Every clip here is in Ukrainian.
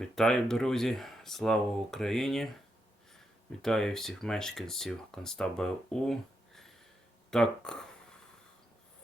Вітаю, друзі! Слава Україні! Вітаю всіх мешканців констабу У. Так,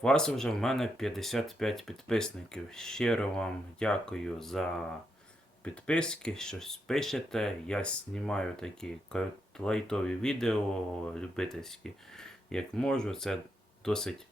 вас вже в мене 55 підписників. Щиро вам дякую за підписки, щось пишете. Я знімаю такі лайтові відео любительські, як можу. Це досить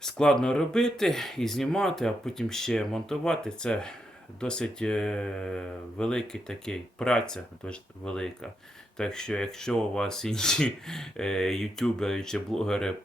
складно робити і знімати, а потім ще монтувати. Це досить е, великий такий праця, дуже велика. Так що, якщо у вас інші е, ютубери чи блогери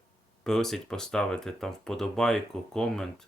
просять поставити там вподобайку, комент,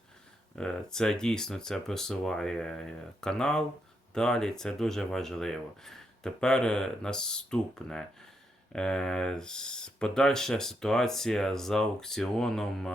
е, це дійсно це просуває канал далі, це дуже важливо. Тепер наступне. Подальша ситуація з аукціоном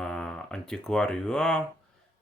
Антиквар.ua.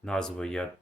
Назву я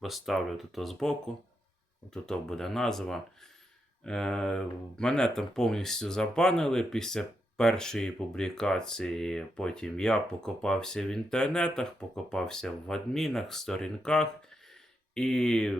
поставлю тут збоку. Тут буде назва. Е, мене там повністю забанили після першої публікації. Потім я покопався в інтернетах, покопався в адмінах, сторінках і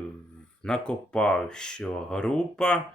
накопав, що група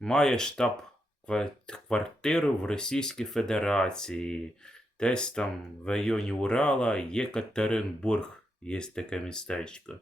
має штаб-квартиру в Російській Федерації. Десь там в районі Урала, Єкатеринбург, є таке містечко.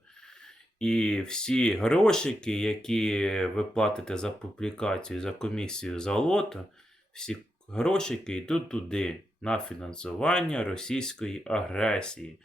І всі грошики, які ви платите за публікацію, за комісію за лото, всі грошики йдуть туди на фінансування російської агресії.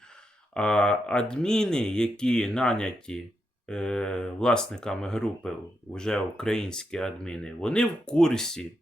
А адміни, які наняті е, власниками групи, вже українські адміни, вони в курсі.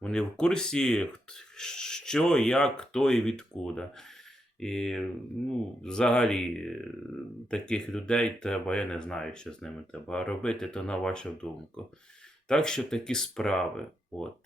Вони в курсі, що, як, хто і відкуда. І ну, взагалі таких людей треба, я не знаю, що з ними треба робити, то на вашу думку. Так що такі справи. От.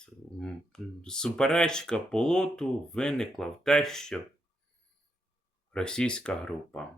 Суперечка по лоту виникла в те, що російська група.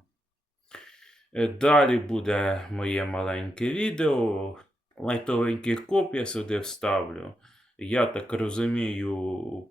Е, Далі буде моє маленьке відео. Лайтовенький коп я сюди вставлю. Я так розумію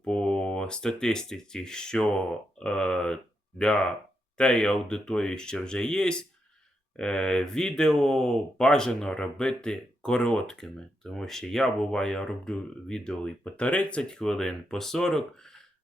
по статистиці, що е, для тієї аудиторії, що вже є, е, відео бажано робити короткими. Тому що я буває роблю відео і по 30 хвилин, по 40.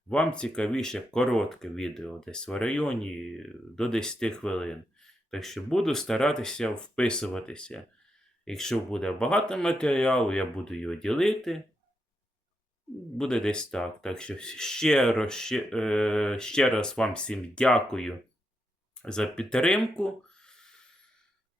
Вам цікавіше коротке відео, десь в районі до 10 хвилин. Так що буду старатися вписуватися. Якщо буде багато матеріалу, я буду його ділити. Буде десь так. Так що ще раз, ще, е, ще раз вам всім дякую за підтримку.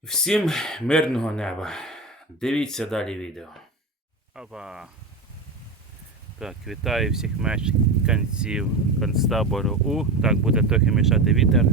Всім мирного неба. Дивіться далі відео. Опа. Так, вітаю всіх мешканців концтабору У. Так, буде трохи мішати вітер.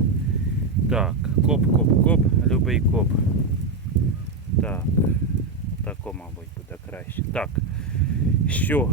Так, коп, коп, коп, любий коп. Так, тако, мабуть, буде краще. Так. Що?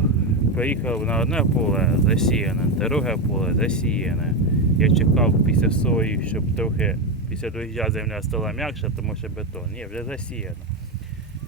Поїхав на одне поле засіяне, друге поле засіяне. Я чекав після сої, щоб трохи після дождя земля стала м'якша, тому що бетон. Ні, вже засіяно.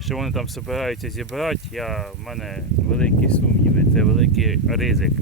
Що вони там збираються зібрати, я, в мене великі сумніви, це великий ризик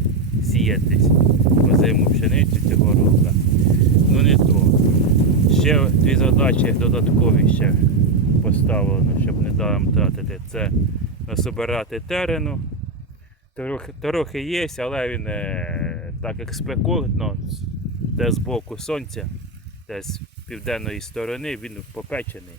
сіятись озиму пшеницю цього року. Ну не то. Ще дві задачі додаткові ще поставлено, щоб не даром тратити. Це насобирати терену. Трохи, трохи є, але він е, так як спекотно, де з боку сонця, де з південної сторони, він попечений.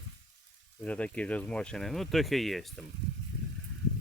Вже такий розмочений. Ну, трохи є там.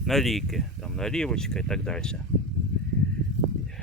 Наліки, там налівочка і так далі.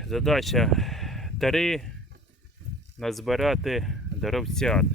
Задача 3 назбирати дровцят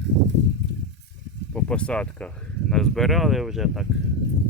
по посадках. Назбирали вже так,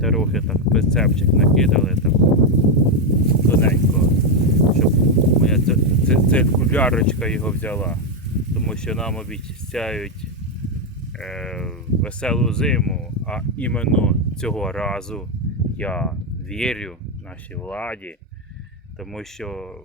трохи так прицепчик накидали так тоненько, щоб моя циркулярочка його взяла. Тому що нам обіцяють е, веселу зиму, а іменно цього разу я вірю нашій владі, тому що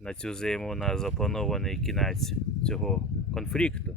на цю зиму у нас запланований кінець цього конфлікту.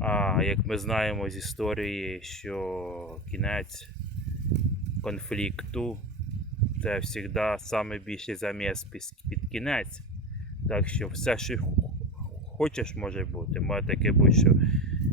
А як ми знаємо з історії, що кінець конфлікту це завжди найбільший заміс під- кінець. Так що все, що хочеш, може бути. Може таке бути, що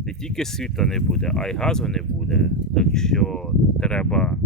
не тільки світла не буде, а й газу не буде. Так що треба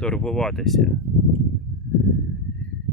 турбуватися.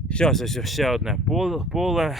Зараз ось ще одне поле,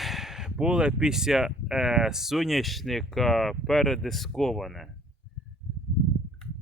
поле, після е, соняшника передисковане.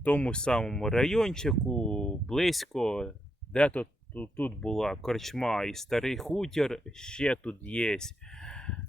В тому самому райончику, близько, де тут, тут, тут була корчма і старий хутір, ще тут є.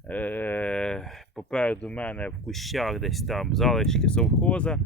Е, попереду мене в кущах десь там залишки совхоза.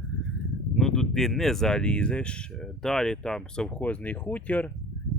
Ну туди не залізеш. Далі там совхозний хутір,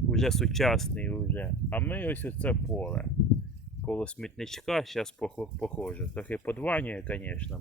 вже сучасний вже. А ми ось оце поле. Коло смітничка, зараз походжу. Трохи подванює, звісно,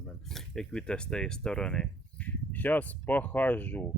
як від з тієї сторони. Зараз похожу.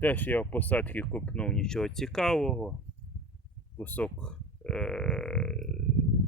Теж я в посадки купнув нічого цікавого. Кусок е-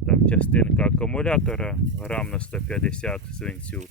там частинка акумулятора, грам на 150 свинцю,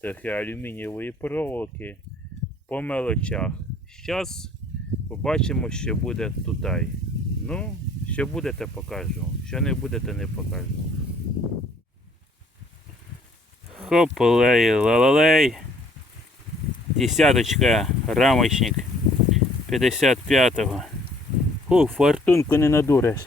трохи алюмінієвої проволоки по мелочах. Зараз побачимо, що буде тутай. Ну, що будете, покажу. Що не будете, не покажу. Хополей, лалалей. Десяточка, рамочник 55-го. Фу, фортунку не надуриш.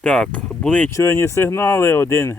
Так, були чуйні сигнали, один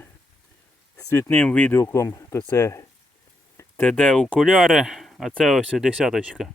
з світним відгуком, то це ТД окуляри, а це ось десяточка.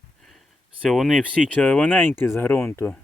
Все, вони всі червоненькі з ґрунту.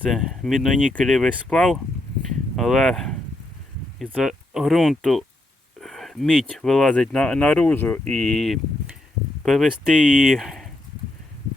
Це мідно-нікелевий сплав, але із-за ґрунту мідь вилазить на, наружу і привести її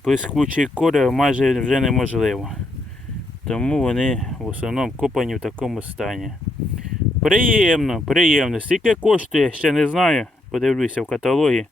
блискучий колір майже вже неможливо. Тому вони в основному копані в такому стані. Приємно, приємно. Скільки коштує, ще не знаю. Подивлюся в каталогі.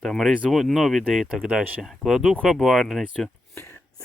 Там різно відео і так далі. Кладу в хабарницю.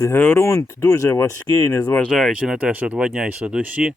Ґрунт дуже важкий, незважаючи на те, що два дня йшли душі.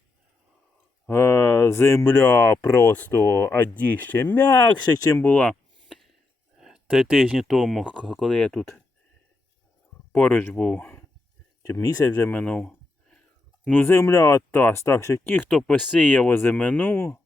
Земля просто адіще м'якша, ніж була три тижні тому, коли я тут поруч був. Чи місяць вже минув. Ну, земля таз. Так що ті, хто посіяв озимину,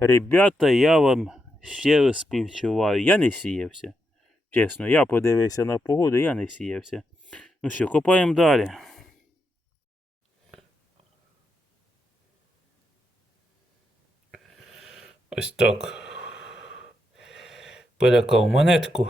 ребята, я вам ще співчуваю. Я не сіявся. Чесно, я подивився на погоду, я не сіявся. Ну що, копаємо далі. Ось так. Полякав монетку.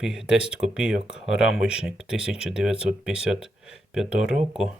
10 копійок, рамочник 1955 року.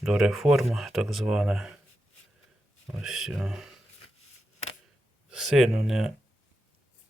До реформи так звана. Ось. Сильно не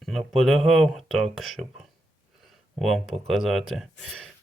наполягав, так, щоб вам показати.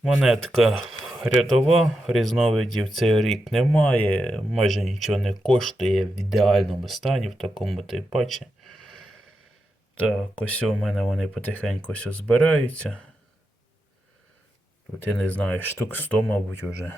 Монетка рядова, різновидів цей рік немає, майже нічого не коштує в ідеальному стані, в такому типачі. Так, ось у мене вони потихеньку ось збираються. Тут я не знаю, штук 100, мабуть, уже.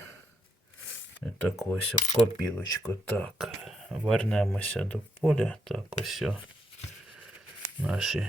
Так ось копілочку. Так, вернемося до поля. Так, ось о, наші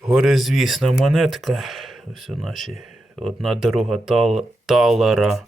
горизвісна монетка. Ось наші одна дорога тал, Талара.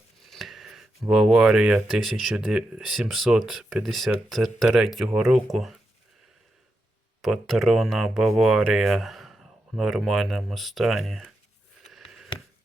Баварія 1753 року. Патрона Баварія в нормальному стані.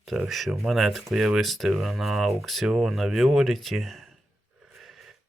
Так що монетку я виставив на аукціон на Віоліті.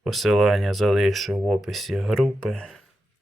Посилання залишу в описі групи,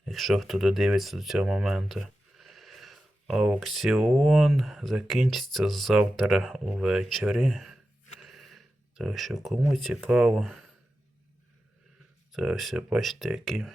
якщо хто додивиться до цього моменту. Аукціон закінчиться завтра увечері. Так що кому цікаво, це все бачите, який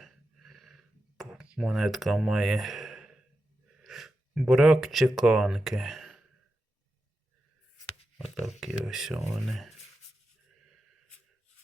монетка має брак чеканки. Отакі ось вони.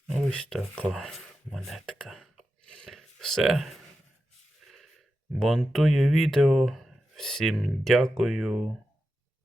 Ось така монетка. Все. Монтую відео. Всім дякую.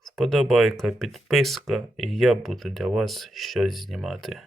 Вподобайка, підписка, і я буду для вас щось знімати.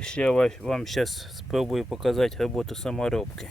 Ще вам зараз спробую показати роботу саморобки.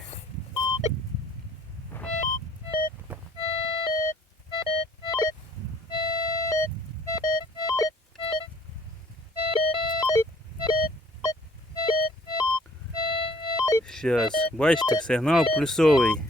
Зараз Бачите, сигнал плюсовий.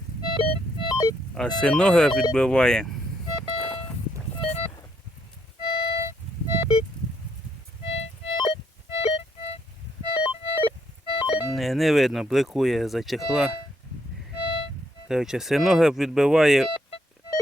А синограф відбиває. Не, не видно, бликує за чехла. Короче, синограф відбиває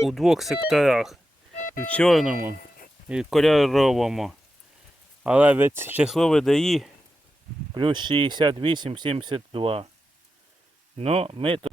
у двох секторах. І в чорному, і в кольоровому. Але від число видаї плюс 68-72. Ну, ми тут.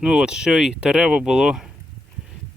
Ну от що й треба було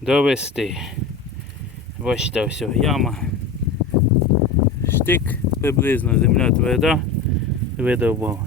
довести. Бачите, все, яма. Штик приблизно, земля тверда, видовбав.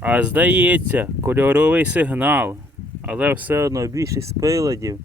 А здається, кольоровий сигнал. Але все одно більшість приладів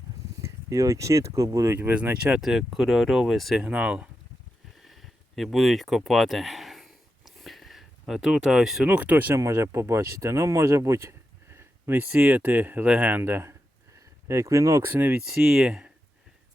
його чітко будуть визначати кольоровий сигнал. І будуть копати. А тут ось, ну хто ще може побачити? Ну, може бути, відсіяти легенда. Як Вінокс не відсіє,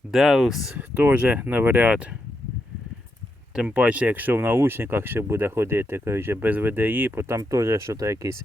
Деус теж навряд. Тим паче, якщо в наушниках ще буде ходити, коротше, без VDI, бо там теж щось якийсь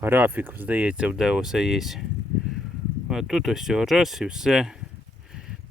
графік, здається, в Деуса є. А тут ось раз і все.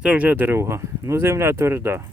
Це вже друга. Ну земля тверда.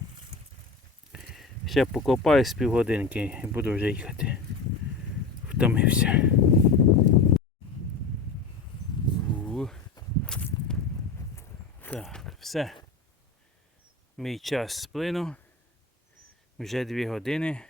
Ще покопаю з півгодинки і буду вже їхати. Втомився. Так, все. Мій час сплинув. Вже дві години.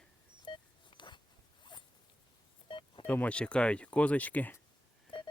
Дома чекають козочки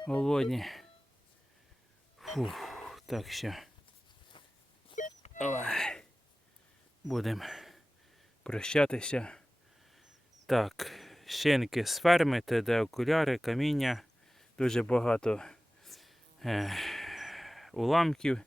голодні. Фух, так що. Давай. Будемо прощатися. Так, щенки з ферми, ТД окуляри, каміння, дуже багато е, уламків,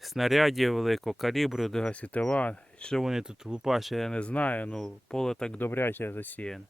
снарядів великого калібру, друга світова. Що вони тут лупаші, я не знаю. Ну, поле так добряче засіяне.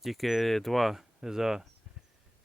Тільки два за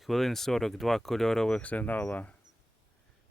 хвилин 42 кольорових сигнала.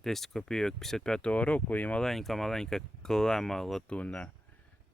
10 копійок 55-го року і маленька-маленька клема латунна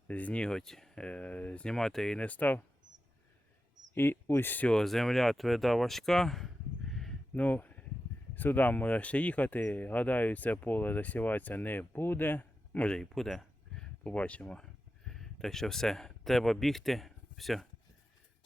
з. Е, знімати її не став. І усьо, земля тверда важка. Ну, сюди може ще їхати. Гадаю, це поле засіватися не буде. Може і буде. Побачимо. Так що все, треба бігти. Все.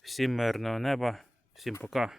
Всім мирного неба, всім пока.